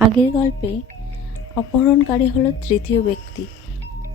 আগের গল্পে অপহরণকারী হলো তৃতীয় ব্যক্তি।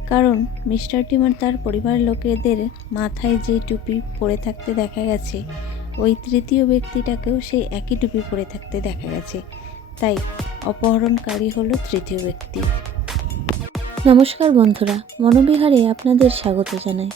কারণ মিস্টার টিমার তার পরিবারের লোকেদের মাথায় যে টুপি পরে থাকতে দেখা গেছে, ওই তৃতীয় ব্যক্তিটাকেও সেই একই টুপি পরে থাকতে দেখা গেছে। তাই অপহরণকারী হলো তৃতীয় ব্যক্তি। নমস্কার বন্ধুরা, মনোবিহারে আপনাদের স্বাগত জানাই।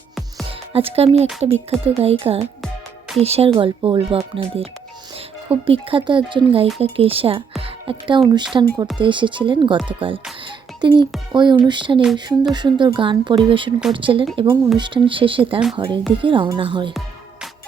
আজকে আমি একটা বিখ্যাত গায়িকা কেশার গল্প বলব আপনাদের। খুব বিখ্যাত একজন গায়িকা কেশা একটা অনুষ্ঠান করতে এসেছিলেন গতকাল। তিনি ওই অনুষ্ঠানে সুন্দর সুন্দর গান পরিবেশন করছিলেন এবং অনুষ্ঠান শেষে তার ঘরের দিকে রওনা হয়ে,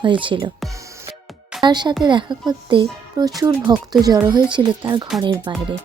হয়েছিল। তার সাথে দেখা করতে প্রচুর ভক্ত জড়ো হয়েছিল তার ঘরের বাইরে।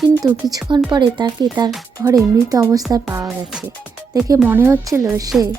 কিন্তু কিছুক্ষণ পরে তাকে তার ঘরে মৃত অবস্থায় পাওয়া গেছে। দেখে মনে হচ্ছিল সে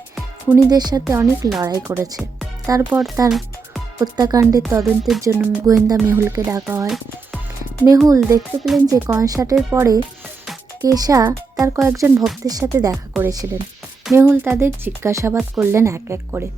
খুনিদের সাথে অনেক লড়াই করেছে। তারপর তার হত্যাকাণ্ডের তদন্তের জন্য গোয়েন্দা মেহুলকে ডাকা হয়। মেহুল দেখতে পেলেন যে কনসার্টের পরে কেশা তার কয়েকজন ভক্তের সাথে দেখা করেছিলেন। মেহুল তাদের জিজ্ঞাসাবাদ করলেন এক এক করে।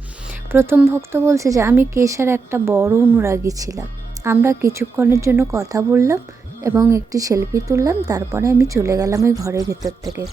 প্রথম ভক্ত বলছে যে, আমি কেশার একটা বড় অনুরাগী ছিলাম। আমরা কিছুক্ষণের জন্য কথা বললাম এবং একটি সেলফি তুললাম, তারপরে আমি চলে গেলাম ওই ঘরের ভেতর থেকে।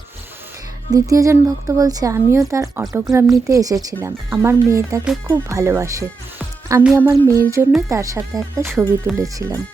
দ্বিতীয়জন ভক্ত বলছে, আমিও তার অটোগ্রাম নিতে এসেছিলাম। আমার মেয়ে তাকে খুব ভালোবাসে। আমি আমার মেয়ের জন্য তার সাথে একটা ছবি তুলেছিলাম।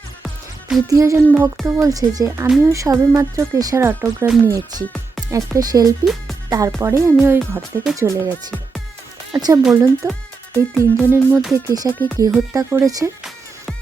তৃতীয়জন ভক্ত বলছে যে, আমিও সবেমাত্র কেশার অটোগ্রাম নিয়েছি। একটা সেলফি তারপরেই আমি ওই ঘর থেকে চলে গেছি। আচ্ছা বলুন তো, এই তিনজনের মধ্যে কেশাকে কে হত্যা করেছে?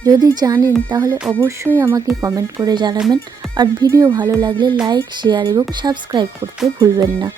যদি জানেন, তাহলে অবশ্যই আমাকে কমেন্ট করে জানাবেন। আর ভিডিও ভালো লাগলে লাইক শেয়ার এবং সাবস্ক্রাইব করতে ভুলবেন না।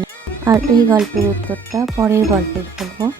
আর এই গল্পের উত্তরটা পরের গল্পের বলব।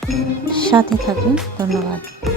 সাথে থাকুন, ধন্যবাদ।